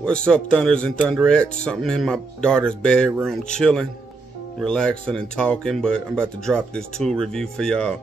What's up, Thunders and Thunderettes? Something in my daughter's bedroom, chilling, relaxing, and talking. But I'm about to drop this tool review for y'all.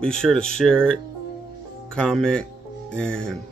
Be sure to share it, comment, and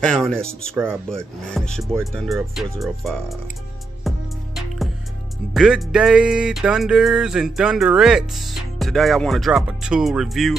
pound that subscribe button, man. It's your boy Thunder Up 405. Good day, Thunders and Thunderettes. Today I want to drop a tool review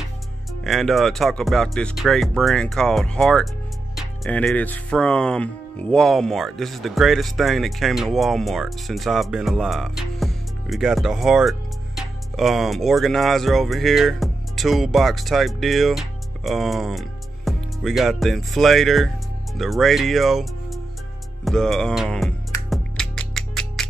and uh, talk about this great brand called Hart, and it is from Walmart. This is the greatest thing that came to Walmart since I've been alive. We got the Hart um, organizer over here, toolbox type deal. Um, we got the inflator, the radio, the um,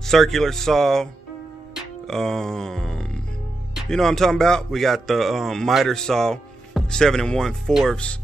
circular saw. Um, you know what I'm talking about? We got the um, miter saw, seven and one fourths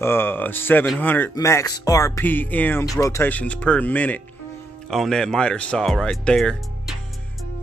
uh, 700 max RPMs, rotations per minute on that miter saw right there.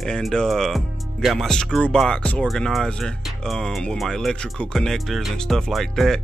And uh, got my screw box organizer um, with my electrical connectors and stuff like that.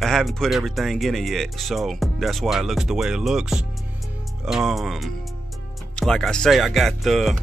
I haven't put everything in it yet, so that's why it looks the way it looks. Um, like I say, I got the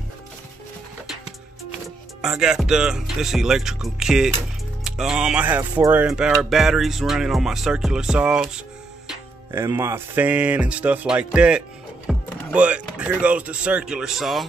I got the this electrical kit um, I have 4 amp hour batteries running on my circular saws and my fan and stuff like that. But here goes the circular saw.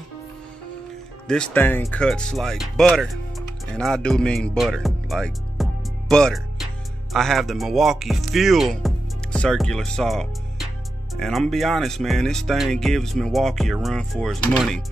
This thing cuts like butter, and I do mean butter, like butter. I have the Milwaukee Fuel circular saw. And I'm gonna be honest, man, this thing gives Milwaukee a run for its money.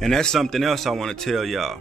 And that's something else I wanna tell y'all.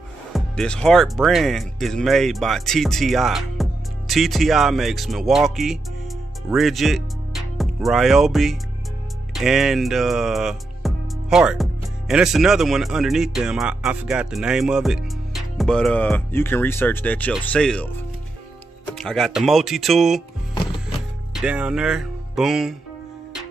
This Hart brand is made by TTI. TTI makes Milwaukee, Ridgid, Ryobi, and uh, Hart. And it's another one underneath them. I, I forgot the name of it, but uh, you can research that yourself. I got the multi tool down there. Boom.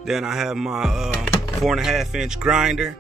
Then I have my uh, four and a half inch grinder.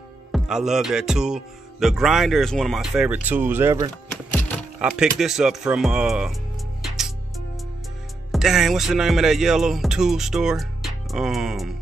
I love that tool. The grinder is one of my favorite tools ever. I picked this up from uh dang, what's the name of that yellow tool store? Um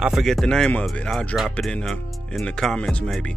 I forget the name of it. I'll drop it in the in the comments maybe.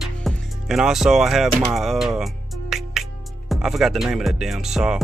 And also I have my uh I forgot the name of that damn saw.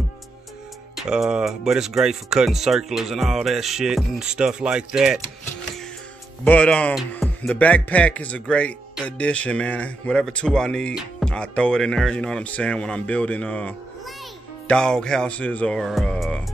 Uh, but it's great for cutting circulars and all that shit and stuff like that. But um the backpack is a great addition, man. Whatever tool I need, I throw it in there. You know what I'm saying? When I'm building uh dog houses or uh,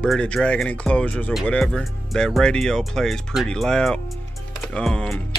bearded dragon enclosures or whatever, that radio plays pretty loud. Um,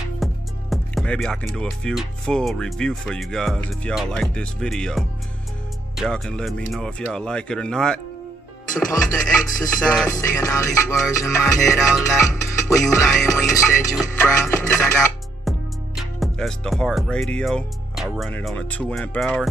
maybe I can do a few full review for you guys if y'all like this video. Y'all can let me know if y'all like it or not. Supposed to exercise, saying all these words in my head out loud. Were you lying when you said you proud? Cause I got that's the Hart radio. I run it on a two amp hour.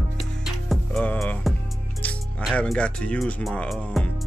Uh, I haven't got to use my um,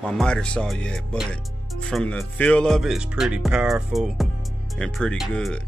my miter saw yet, but from the feel of it, it's pretty powerful and pretty good.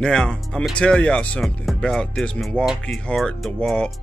Now, I'm gonna tell y'all something about this Milwaukee Hart DeWalt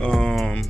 um,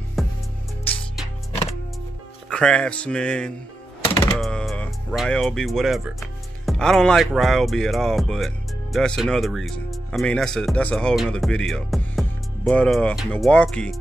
Craftsman, uh, Ryobi, whatever. I don't like Ryobi at all, but that's another reason. I mean, that's a that's a whole nother video. But uh, Milwaukee,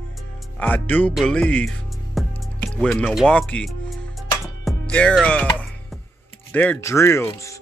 I do believe with Milwaukee, their uh, their drills,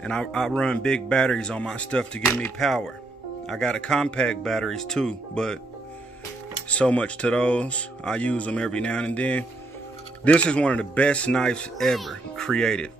and I, I run big batteries on my stuff to give me power. I got a compact batteries too, but so much to those. I use them every now and then. This is one of the best knives ever created.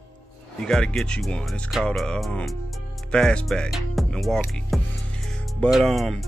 You got to get you one. It's called a um, Fastback, Milwaukee. But um,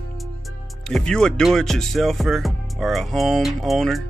if you a do-it-yourselfer or a home owner,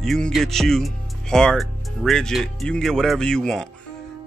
you can get you Hart, Ridgid. You can get whatever you want.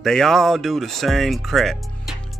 They all do the same crap.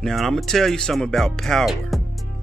Now I'm gonna tell you something about power.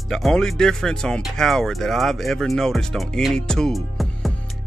The only difference on power that I've ever noticed on any tool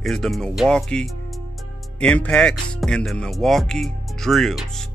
is the Milwaukee impacts and the Milwaukee drills.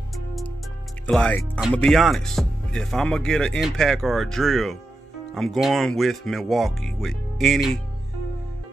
Like, I'm gonna be honest if I'm gonna get an impact or a drill, I'm going with Milwaukee with any,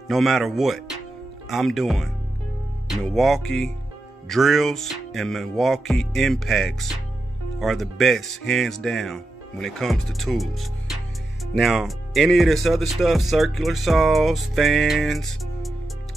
no matter what I'm doing. Milwaukee drills and Milwaukee impacts are the best, hands down, when it comes to tools. Now, any of this other stuff, circular saws, fans,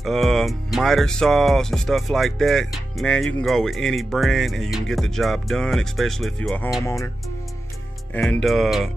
uh, miter saws, and stuff like that, man, you can go with any brand and you can get the job done, especially if you're a homeowner. And uh,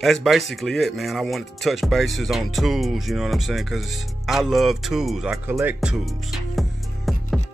that's basically it, man. I wanted to touch bases on tools, you know what I'm saying? Because I love tools, I collect tools.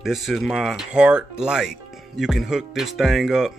This is my Hart Light. You can hook this thing up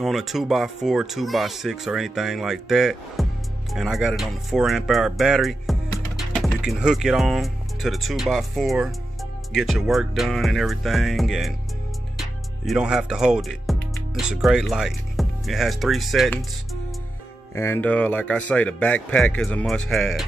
on a 2x4, 2x6, or anything like that. And I got it on the 4 amp hour battery. Can hook it on to the 2x4, get your work done and everything, and you don't have to hold it. It's a great light. It has three settings. And uh, like I say, the backpack is a must have.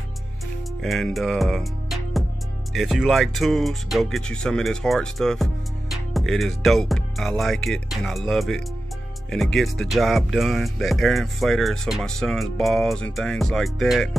And uh, if you like tools, go get you some of this Hart stuff. It is dope. I like it and I love it and it gets the job done. That air inflator is for my son's balls and things like that.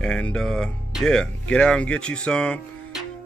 And uh, yeah, get out and get you some.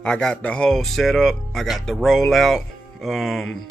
I got the whole setup. I got the rollout, um,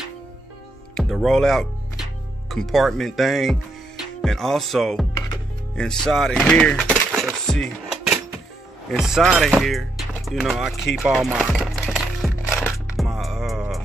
the rollout compartment thing, and also inside of here. Let's see. Inside of here, you know, I keep all my my uh,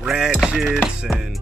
ratchets and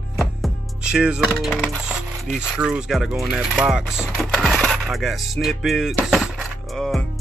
chisels. These screws got to go in that box. I got snippets,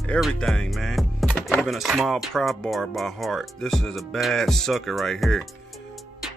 everything, man. Even a small prop bar by Hart. This is a bad sucker right here.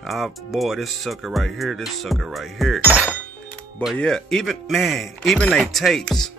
Ah, boy, this sucker right here, this sucker right here. But yeah, even, man, even they tapes.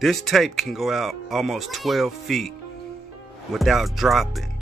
This tape can go out almost 12 feet without dropping.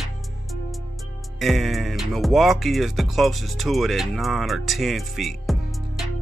And Milwaukee is the closest to it at 9 or 10 feet.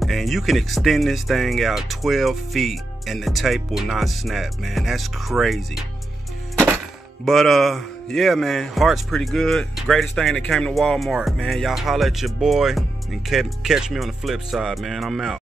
And you can extend this thing out 12 feet and the tape will not snap, man. That's crazy. But uh yeah, man, Hart's pretty good. Greatest thing that came to Walmart, man. Y'all holler at your boy and catch me on the flip side, man. I'm out.